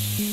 Mm-hmm.